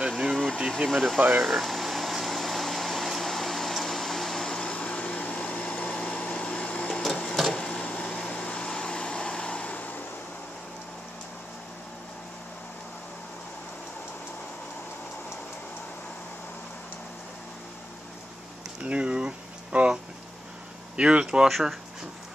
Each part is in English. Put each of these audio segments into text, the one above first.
a new dehumidifier. New, well, used washer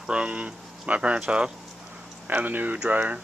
from my parents' house and the new dryer